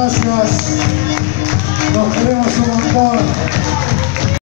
gracias. Nos queremos un montón.